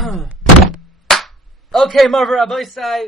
okay, Marva Rabbi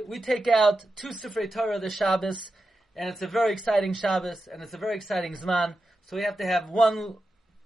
we take out two Sifrei Torah this Shabbos, and it's a very exciting Shabbos, and it's a very exciting Zman. So we have to have one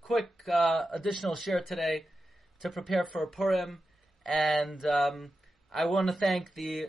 quick uh, additional share today to prepare for Purim, and um, I want to thank the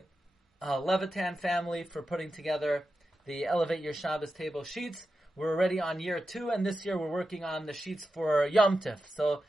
uh, Levitan family for putting together the Elevate Your Shabbos table sheets. We're already on year two, and this year we're working on the sheets for Yom Tif. So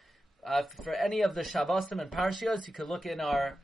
uh, for any of the Shabbosim and Parshios, you can look in our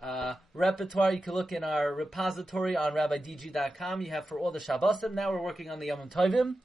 uh, repertoire. You can look in our repository on RabbiDG.com. You have for all the Shabbosim. Now we're working on the Yom Tovim.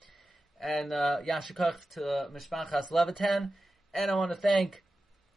And uh, Yashikach to Mishpachas Levitan. And I want to thank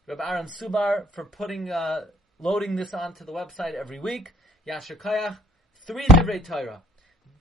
Rabbi Aaron Subar for putting, uh, loading this onto the website every week. Yashikach, three Divrei Torah.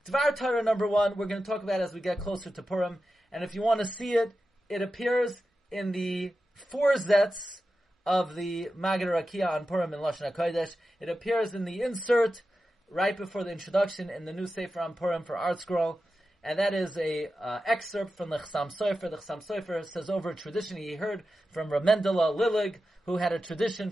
Dvar Torah number one, we're going to talk about as we get closer to Purim. And if you want to see it, it appears in the four zets of the Magid Rakia on Purim in Lashon HaKodesh. It appears in the insert right before the introduction in the new Sefer on Purim for Art Scroll, And that is a uh, excerpt from the Chassam Sofer. The Chassam Sofer says over a tradition he heard from Ramendela Lilig, who had a tradition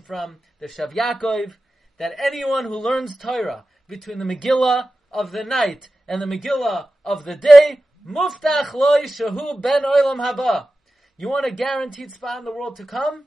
from the Shav Yaakov, that anyone who learns Torah between the Megillah of the night and the Megillah of the day, Muftach loy shahu ben oilam haba. You want a guaranteed spot in the world to come?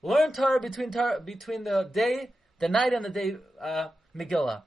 Learn Torah between Torah, between the day, the night, and the day uh, Megillah.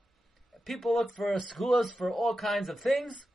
People look for schools for all kinds of things,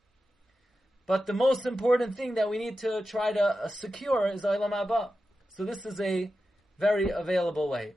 but the most important thing that we need to try to uh, secure is Olam Haba. So this is a very available way.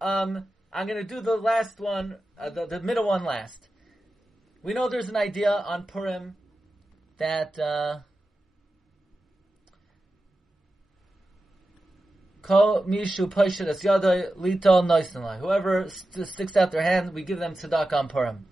Um, I'm going to do the last one, uh, the, the middle one last. We know there's an idea on Purim that. Uh, Whoever st- sticks out their hand, we give them tzedakah on Purim.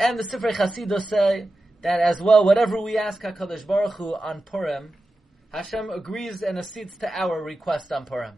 And the Sifrei Chasidus say that as well, whatever we ask HaKadosh Baruch Hu on Purim, Hashem agrees and accedes to our request on Purim.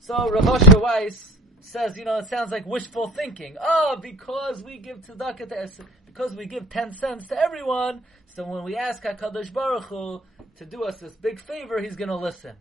So Rav Asher Weiss says, you know, it sounds like wishful thinking. Oh, because we give tzedakah to, because we give 10 cents to everyone, so when we ask HaKadosh Baruch Hu to do us this big favor, he's going to listen.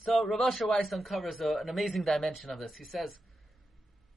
So Rav Asher Weiss uncovers a, an amazing dimension of this. He says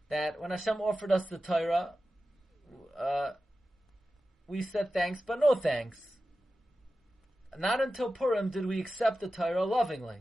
that when Hashem offered us the Torah, uh, we said thanks, but no thanks. Not until Purim did we accept the Torah lovingly.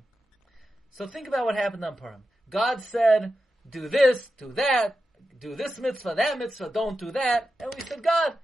So think about what happened on Purim. God said, do this, do that, do this mitzvah, that mitzvah, don't do that. And we said, God,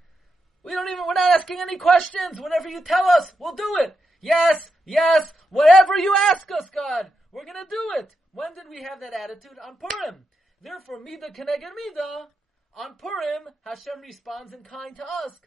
we don't even, we're not asking any questions. Whenever you tell us, we'll do it. Yes, yes, whatever you ask us, God, we're gonna do it. When did we have that attitude? On Purim. Therefore, Mida Keneged Mida, on Purim, Hashem responds in kind to us.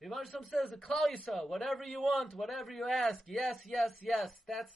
The Hashem says, Klal whatever you want, whatever you ask, yes, yes, yes. That's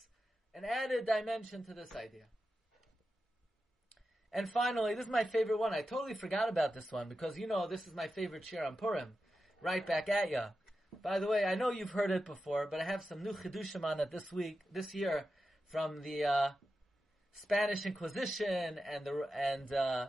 an added dimension to this idea. And finally, this is my favorite one. I totally forgot about this one because you know this is my favorite share on Purim. Right back at ya. By the way, I know you've heard it before, but I have some new chidushim on it this week, this year, from the uh, Spanish Inquisition and the and uh,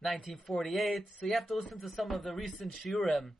1948. So you have to listen to some of the recent shiurim.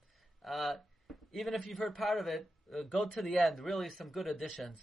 Uh, even if you've heard part of it, uh, go to the end. Really, some good additions.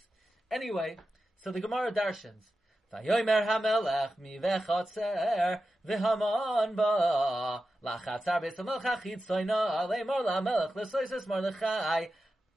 Anyway, so the Gemara Darshans. ויאמר המלך מבחוצר והמן בא לחצר בית המלך החיצונו לאמור למלך לסויסס מרדכי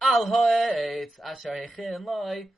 al hoetz asher hechin loy.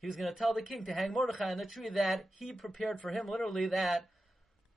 He was going to tell the king to hang Mordechai on the tree that he prepared for him, literally that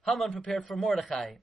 Haman prepared for Mordechai.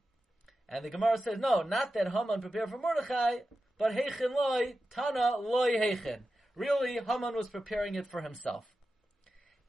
And the Gemara says, no, not that Haman prepared for Mordechai, but hechin loy, tana loy hechin. Really, Haman was preparing it for himself.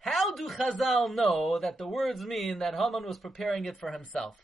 How do Chazal know that the words mean that Haman was preparing it for himself?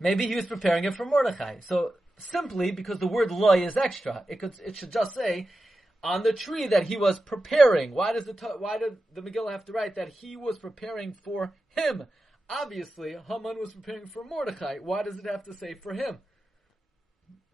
Maybe he was preparing it for Mordechai. So simply because the word loy is extra, it could it should just say on the tree that he was preparing. Why does the why did the Megillah have to write that he was preparing for him? Obviously, Haman was preparing for Mordechai. Why does it have to say for him?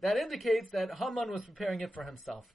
That indicates that Haman was preparing it for himself.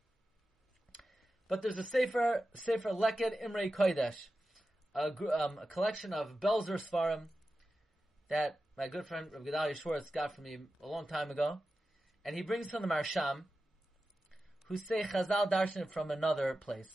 But there's a Sefer, Sefer Leket Imrei Kodesh, a, um, a collection of Belzer Svarim that my good friend Rav Gedalia Schwartz got from me a long time ago. And he brings from the Maharsham, who say Chazal Darshan from another place.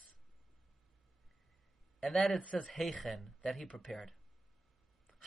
and that it says heichen, that he prepared.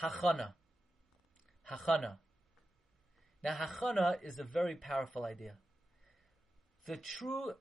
Hachana. Hachana. Now, hachana is a very powerful idea. The true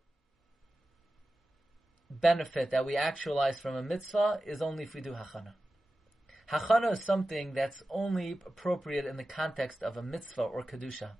benefit that we actualize from a mitzvah is only if we do hachana. Hachana is something that's only appropriate in the context of a mitzvah or kedusha.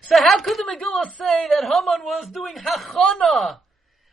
So how could the Megillah say that Haman was doing hachana?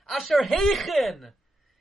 Asher heichen.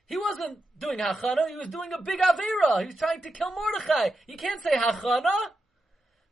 He wasn't doing hachana, he was doing a big avera. He was trying to kill Mordechai. You can't say hachana.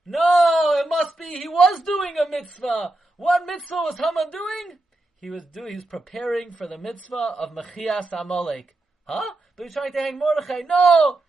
No, it must be he was doing a mitzvah. What mitzvah was Haman doing? He was doing, he was preparing for the mitzvah of Mechias Amalek. Huh? But he was trying to hang Mordechai. No!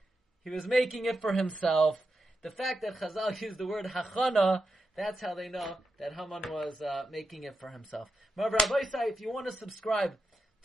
He was making it for himself. The fact that Chazal used the word hachana, that's how they know that Haman was uh, making it for himself. Rabbi Isai, if you want to subscribe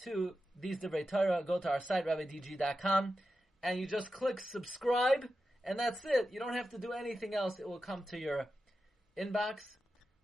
to these Divrei Torah, go to our site, rabbidg.com, and you just click subscribe, and that's it. You don't have to do anything else. It will come to your inbox.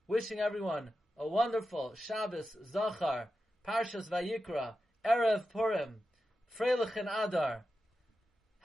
Wishing everyone a wonderful Shabbos, Zachor, Parshas Vayikra, Erev Purim, Freilich and Adar.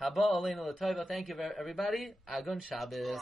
Haba Aleinu Latoiva. Thank you, everybody. Agun Shabbos.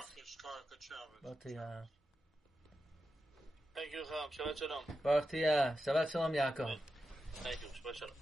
Thank you, Shabbat Shalom. Baruch Tiyah. Shabbat Shalom, Yaakov. Thank you. Shabbat Shalom.